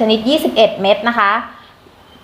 ชนิด 21 เม็ดนะคะ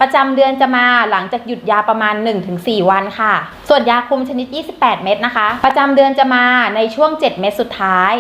ประจำเดือนจะมาหลังจากหยุดยาประมาณ 1-4 วันค่ะ ส่วนยาคุมชนิด 28 เม็ดนะคะ ประจำเดือนจะมาในช่วง 7 เม็ดสุดท้าย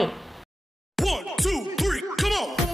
One, two, three, come on!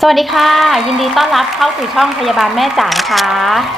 สวัสดีค่ะ ยินดีต้อนรับเข้าสู่ช่องพยาบาลแม่จ๋านะคะ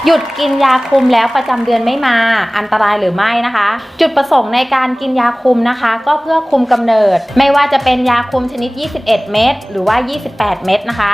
หยุดกินยาคุมแล้วประจำเดือนไม่มาอันตรายหรือไม่นะคะ จุดประสงค์ในการกินยาคุมนะคะ ก็เพื่อคุมกำเนิด ไม่ว่าจะเป็นยาคุมชนิด 21 เม็ดหรือว่า 28 เม็ดนะคะ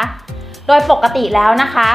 โดยปกติแล้วนะคะ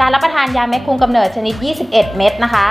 การรับประทานยาเม็ดคุมกำเนิดชนิด 21 เม็ดนะคะ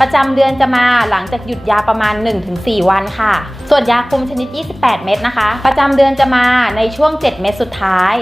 ประจำเดือนจะมาหลังจากหยุดยาประมาณ 1-4 วันค่ะ ส่วนยาคุมชนิด 28 เม็ดนะคะ ประจำเดือนจะมาในช่วง 7 เม็ดสุดท้าย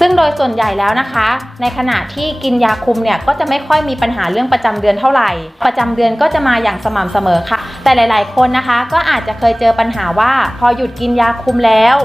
ซึ่งโดยส่วนใหญ่แล้วนะคะ ในขณะที่กินยาคุมเนี่ยก็จะไม่ค่อยมีปัญหาเรื่องประจำเดือนเท่าไหร่ ประจำเดือนก็จะมาอย่างสม่ำเสมอค่ะ แต่หลาย ๆ คนนะคะ ก็อาจจะเคยเจอปัญหาว่า พอหยุดกินยาคุมแล้ว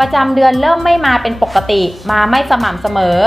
ประจำเดือนเริ่มไม่มาเป็นปกติ มาไม่สม่ำเสมอ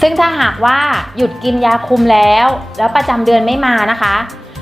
ซึ่งถ้าหากว่าหยุดกินยาคุมแล้ว แล้วประจำเดือนไม่มานะคะ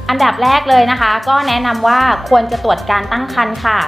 อันดับแรกเลยนะคะ ก็แนะนำว่าควรจะตรวจการตั้งครรภ์ค่ะ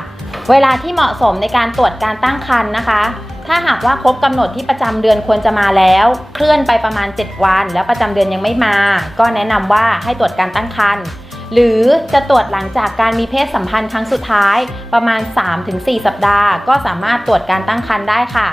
เวลาที่เหมาะสมในการตรวจการตั้งครรภ์นะคะ ถ้าหากว่าครบกำหนดที่ประจำเดือนควรจะมาแล้ว เคลื่อนไปประมาณ 7 วัน แล้วประจำเดือนยังไม่มา ก็แนะนำว่าให้ตรวจการตั้งครรภ์ หรือจะตรวจหลังจากการมีเพศสัมพันธ์ครั้งสุดท้ายประมาณ 3-4 สัปดาห์ ก็สามารถตรวจการตั้งครรภ์ได้ค่ะ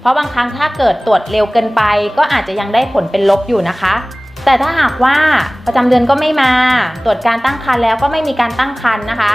เพราะบางครั้งถ้าเกิดตรวจเร็วเกินไป ก็อาจจะยังได้ผลเป็นลบอยู่นะคะ แต่ถ้าหากว่าประจำเดือนก็ไม่มา ตรวจการตั้งครรภ์แล้วก็ไม่มีการตั้งครรภ์นะคะ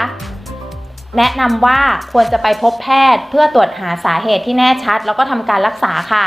แนะนำว่าควรจะไปพบแพทย์ เพื่อตรวจหาสาเหตุที่แน่ชัด แล้วก็ทำการรักษาค่ะ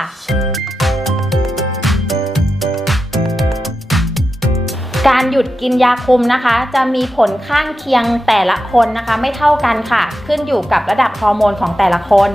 การหยุดกินยาคุมนะคะ จะมีผลข้างเคียงแต่ละคนนะคะ ไม่เท่ากันค่ะ ขึ้นอยู่กับระดับฮอร์โมนของแต่ละคน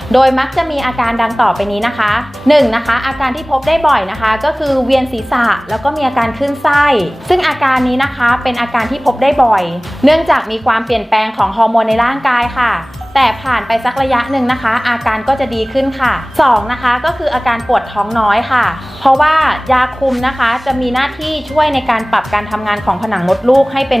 โดยมักจะมีอาการดังต่อไปนี้นะคะ 1. นะคะ อาการที่พบได้บ่อยนะคะ ก็คือเวียนศีรษะแล้วก็มีอาการคลื่นไส้ ซึ่งอาการนี้นะคะเป็นอาการที่พบได้บ่อย เนื่องจากมีความเปลี่ยนแปลงของฮอร์โมนในร่างกายค่ะ แต่ผ่านไปสักระยะหนึ่งนะคะ อาการก็จะดีขึ้นค่ะ 2. นะคะก็คืออาการปวดท้องน้อยค่ะ เพราะว่ายาคุมนะคะจะมีหน้าที่ช่วยในการปรับการทำงานของผนังมดลูกให้เป็น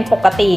ปกติ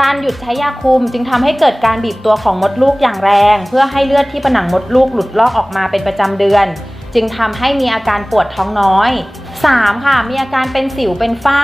การหยุดใช้ยาคุมจึงทำให้เกิดการบีบตัวของมดลูกอย่างแรง เพื่อให้เลือดที่ผนังมดลูกหลุดลอกออกมาเป็นประจำเดือน จึงทำให้มีอาการปวดท้องน้อย 3. ค่ะมีอาการเป็นสิวเป็นฝ้า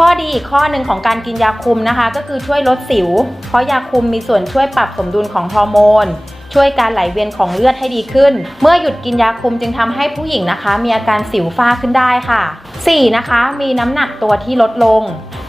ข้อดีอีกข้อหนึ่งของการกินยาคุมนะคะ ก็คือช่วยลดสิว เพราะยาคุมมีส่วนช่วยปรับสมดุลของฮอร์โมน ช่วยการไหลเวียนของเลือดให้ดีขึ้น เมื่อหยุดกินยาคุมจึงทำให้ผู้หญิงนะคะ มีอาการสิวฝ้าขึ้นได้ค่ะ 4. นะคะ มีน้ำหนักตัวที่ลดลง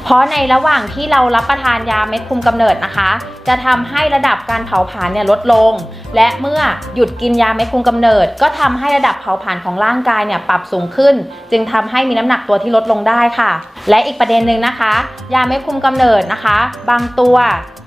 เพราะในระหว่างที่เรารับประทานยาเม็ดคุมกำเนิดนะคะ จะทำให้ระดับการเผาผลาญเนี่ยลดลง และเมื่อหยุดกินยาเม็ดคุมกำเนิด ก็ทำให้ระดับเผาผลาญของร่างกายเนี่ยปรับสูงขึ้น จึงทำให้มีน้ำหนักตัวที่ลดลงได้ค่ะ และอีกประเด็นหนึ่งนะคะ ยาเม็ดคุมกำเนิดนะคะ บางตัว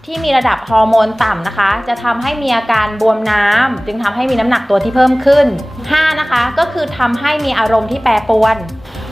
ที่มีระดับฮอร์โมนต่ำนะคะ จะทำให้มีอาการบวมน้ำจึงทำให้มีน้ำหนักตัวที่เพิ่มขึ้น 5 นะคะ ก็คือทำให้มีอารมณ์ที่แปรปรวน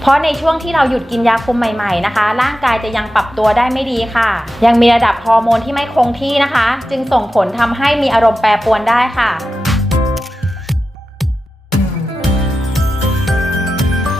เพราะในช่วงที่เราหยุดกินยาคุมใหม่ๆนะคะ ร่างกายจะยังปรับตัวได้ไม่ดีค่ะ ยังมีระดับฮอร์โมนที่ไม่คงที่นะคะ จึงส่งผลทำให้มีอารมณ์แปรปรวนได้ค่ะ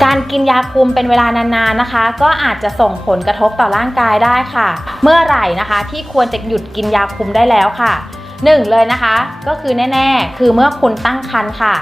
การกินยาคุมเป็นเวลานานๆนะคะ ก็อาจจะส่งผลกระทบต่อร่างกายได้ค่ะ เมื่อไหร่นะคะที่ควรจะหยุดกินยาคุมได้แล้วค่ะหนึ่งเลยนะคะ ก็คือแน่ ๆ คือเมื่อคุณตั้งครรภ์ค่ะ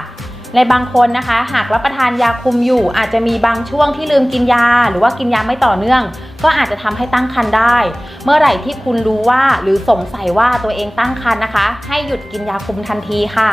ในบางคนนะคะ หากรับประทานยาคุมอยู่ อาจจะมีบางช่วงที่ลืมกินยา หรือว่ากินยาไม่ต่อเนื่อง ก็อาจจะทำให้ตั้งครรภ์ได้ เมื่อไหร่ที่คุณรู้ว่าหรือสงสัยว่าตัวเองตั้งครรภ์นะคะ ให้หยุดกินยาคุมทันทีค่ะ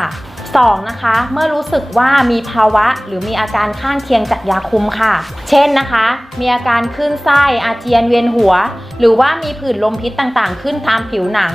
2. นะคะเมื่อรู้สึกว่ามีภาวะหรือมีอาการข้างเคียงจากยาคุมค่ะ เช่นนะคะ มีอาการคลื่นไส้อาเจียนเวียนหัว หรือว่ามีผื่นลมพิษต่างๆ ขึ้นตามผิวหนัง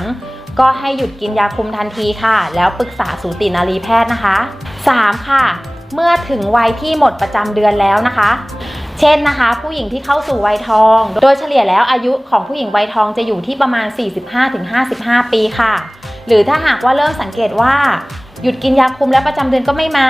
ก็ให้หยุดกินยาคุมทันทีค่ะ แล้วปรึกษาสูตินารีแพทย์นะคะ 3. ค่ะ เมื่อถึงวัยที่หมดประจำเดือนแล้วนะคะ เช่นนะคะ ผู้หญิงที่เข้าสู่วัยทอง โดยเฉลี่ยแล้วอายุของผู้หญิงวัยทองจะอยู่ที่ประมาณ 45-55 ปีค่ะ หรือถ้าหากว่าเริ่มสังเกตว่าหยุดกินยาคุมแล้วประจำเดือนก็ไม่มา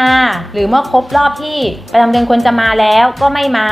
หรือเมื่อครบรอบที่ประจำเดือนควรจะมาแล้วก็ไม่มา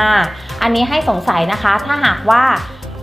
อันนี้ให้สงสัยนะคะ ถ้าหากว่า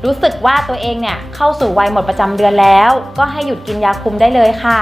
รู้สึกว่าตัวเองเนี่ยเข้าสู่วัยหมดประจำเดือนแล้ว ก็ให้หยุดกินยาคุมได้เลยค่ะ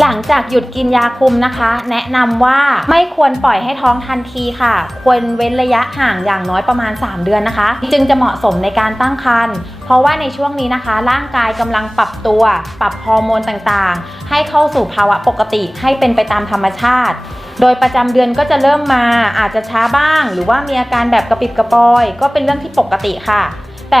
หลังจากหยุดกินยาคุมนะคะ แนะนำว่าไม่ควรปล่อยให้ท้องทันทีค่ะ ควรเว้นระยะห่างอย่างน้อยประมาณ 3 เดือนนะคะ จึงจะเหมาะสมในการตั้งครรภ์เพราะว่าในช่วงนี้นะคะ ร่างกายกำลังปรับตัว ปรับฮอร์โมนต่างๆ ให้เข้าสู่ภาวะปกติให้เป็นไปตามธรรมชาติ โดยประจำเดือนก็จะเริ่มมาอาจจะช้าบ้าง หรือว่ามีอาการแบบกระปิดกระปอย ก็เป็นเรื่องที่ปกติค่ะ แต่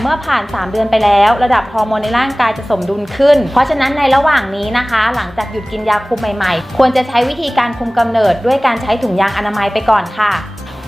เมื่อผ่าน 3 เดือนไปแล้ว ระดับฮอร์โมนในร่างกายจะสมดุลขึ้น เพราะฉะนั้นในระหว่างนี้นะคะ หลังจากหยุดกินยาคุมใหม่ๆ ควรจะใช้วิธีการคุมกำเนิดด้วยการใช้ถุงยางอนามัยไปก่อนค่ะ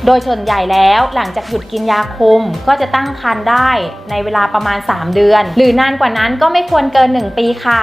โดยส่วนใหญ่แล้วหลังจากหยุดกินยาคุมก็จะตั้งครรภ์ได้ในเวลาประมาณ 3 เดือน หรือนานกว่านั้นก็ไม่ควรเกิน 1 ปีค่ะ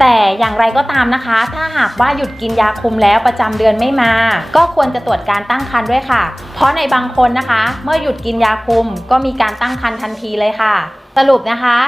แต่อย่างไรก็ตามนะคะ ถ้าหากว่าหยุดกินยาคุมแล้วประจำเดือนไม่มา ก็ควรจะตรวจการตั้งครรภ์ด้วยค่ะ เพราะในบางคนนะคะ เมื่อหยุดกินยาคุมก็มีการตั้งครรภ์ทันทีเลยค่ะ สรุปนะคะ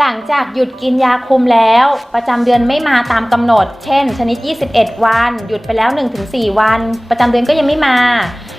หลังจากหยุดกินยาคุมแล้ว ประจำเดือนไม่มาตามกำหนด เช่น ชนิด 21 วัน หยุดไปแล้ว 1-4 วัน ประจำเดือนก็ยังไม่มา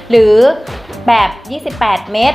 หรือแบบ 28 เม็ด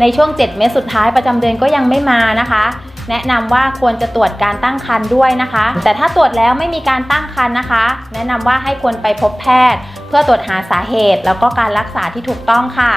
ในช่วง 7 เม็ดสุดท้ายประจำเดือนก็ยังไม่มานะคะ แนะนำว่าควรจะตรวจการตั้งครรภ์ด้วยนะคะ แต่ถ้าตรวจแล้วไม่มีการตั้งครรภ์นะคะ แนะนำว่าให้ควรไปพบแพทย์ เพื่อตรวจหาสาเหตุ แล้วก็การรักษาที่ถูกต้องค่ะ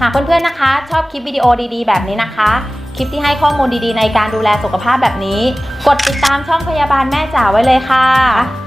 หากเพื่อนๆนะคะ ชอบคลิปวิดีโอดีๆ แบบนี้นะคะ คลิปที่ให้ข้อมูลดีๆ ในการดูแลสุขภาพแบบนี้ กดติดตามช่องพยาบาลแม่จ๋าไว้เลยค่ะ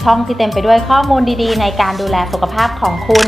ช่องที่เต็มไปด้วยข้อมูลดีๆ ในการดูแลสุขภาพของคุณ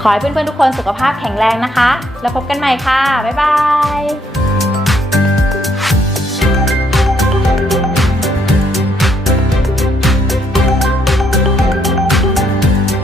ขอให้เพื่อนๆทุกคนสุขภาพแข็งแรงนะคะ แล้วพบกันใหม่ค่ะบ๊ายบาย